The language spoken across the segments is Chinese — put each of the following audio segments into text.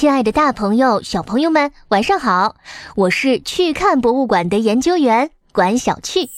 亲爱的，大朋友、小朋友们，晚上好！我是去看博物馆的研究员管小趣。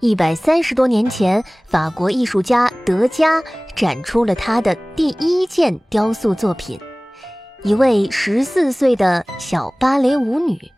一百三十多年前，法国艺术家德加展出了他的第一件雕塑作品——一位十四岁的小芭蕾舞女。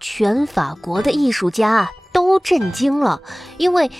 全法国的艺术家都震惊了，因为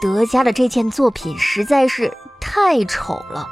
德加的这件作品实在是太丑了。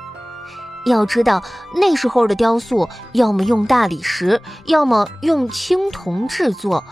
要知道，那时候的雕塑要么用大理石，要么用青铜制作，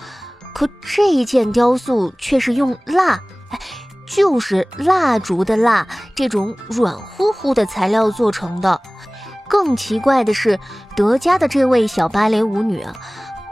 可这件雕塑却是用蜡，哎，就是蜡烛的蜡这种软乎乎的材料做成的。更奇怪的是，德加的这位小芭蕾舞女。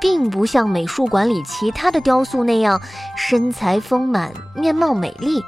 并不像美术馆里其他的雕塑那样身材丰满、面貌美丽，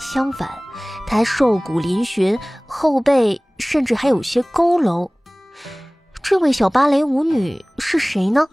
相反，她瘦骨嶙峋，后背甚至还有些佝偻。这位小芭蕾舞女是谁呢？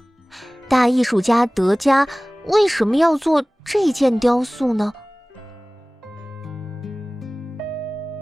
大艺术家德加为什么要做这件雕塑呢？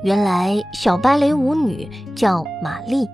原来，小芭蕾舞女叫玛丽，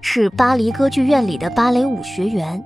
是巴黎歌剧院里的芭蕾舞学员。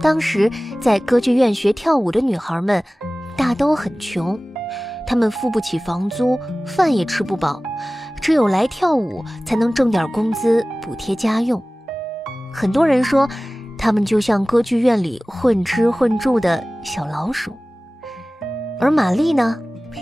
当时在歌剧院学跳舞的女孩们，大都很穷，他们付不起房租，饭也吃不饱，只有来跳舞才能挣点工资补贴家用。很多人说，他们就像歌剧院里混吃混住的小老鼠，而玛丽呢，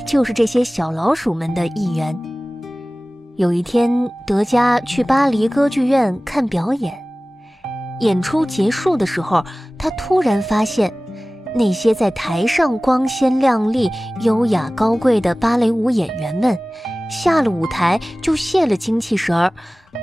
就是这些小老鼠们的一员。有一天，德加去巴黎歌剧院看表演。演出结束的时候，他突然发现，那些在台上光鲜亮丽、优雅高贵的芭蕾舞演员们，下了舞台就泄了精气神儿，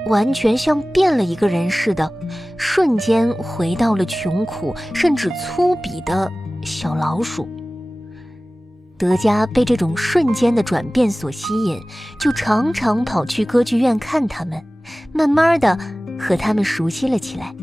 完全像变了一个人似的，瞬间回到了穷苦甚至粗鄙的小老鼠。德加被这种瞬间的转变所吸引，就常常跑去歌剧院看他们，慢慢的和他们熟悉了起来。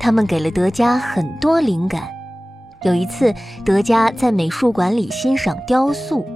他们给了德加很多灵感。有一次，德加在美术馆里欣赏雕塑，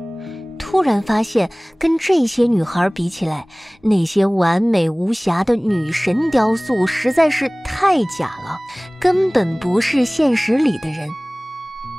突然发现跟这些女孩比起来，那些完美无瑕的女神雕塑实在是太假了，根本不是现实里的人。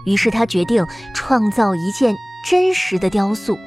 于是他决定创造一件真实的雕塑。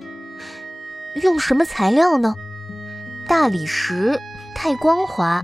用什么材料呢？大理石太光滑。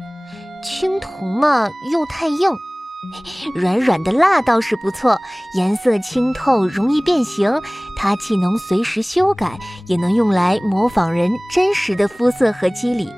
青铜嘛，又太硬，软软的蜡倒是不错，颜色清透，容易变形。它既能随时修改，也能用来模仿人真实的肤色和肌理。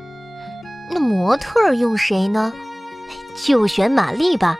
那模特用谁呢？就选玛丽吧。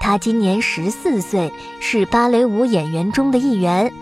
她今年十四岁，是芭蕾舞演员中的一员，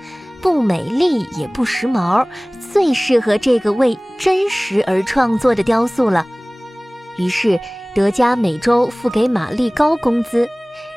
不美丽也不时髦，最适合这个为真实而创作的雕塑了。于是。德加每周付给玛丽高工资，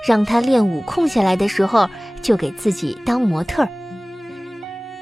让她练舞空下来的时候就给自己当模特。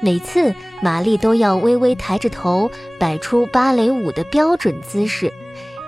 每次玛丽都要微微抬着头，摆出芭蕾舞的标准姿势，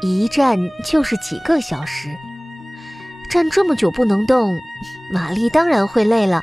一站就是几个小时。站这么久不能动，玛丽当然会累了。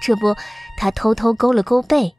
这不，她偷偷勾了勾背，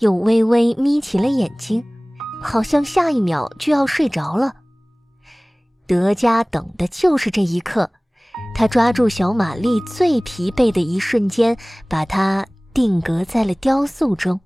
又微微眯起了眼睛，好像下一秒就要睡着了。德加等的就是这一刻，他抓住小玛丽最疲惫的一瞬间，把她定格在了雕塑中。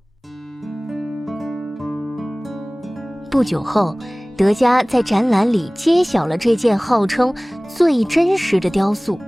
不久后，德加在展览里揭晓了这件号称最真实的雕塑，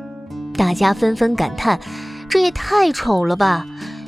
大家纷纷感叹：“这也太丑了吧！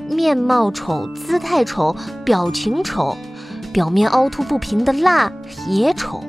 面貌丑，姿态丑，表情丑，表面凹凸不平的蜡也丑。”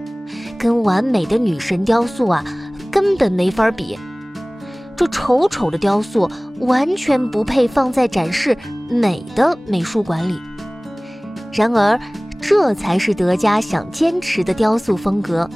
跟完美的女神雕塑啊，根本没法比。这丑丑的雕塑完全不配放在展示美的美术馆里。然而，这才是德加想坚持的雕塑风格。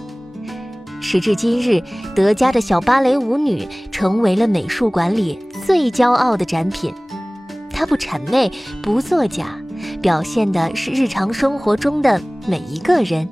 时至今日，德加的小芭蕾舞女成为了美术馆里最骄傲的展品。她不谄媚，不作假，表现的是日常生活中的每一个人。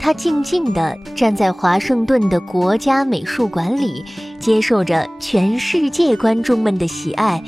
他静静地站在华盛顿的国家美术馆里，接受着全世界观众们的喜爱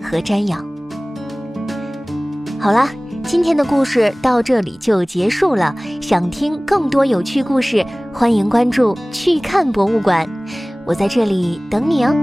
和瞻仰。好啦，今天的故事到这里就结束了。想听更多有趣故事，欢迎关注“去看博物馆”，我在这里等你哦。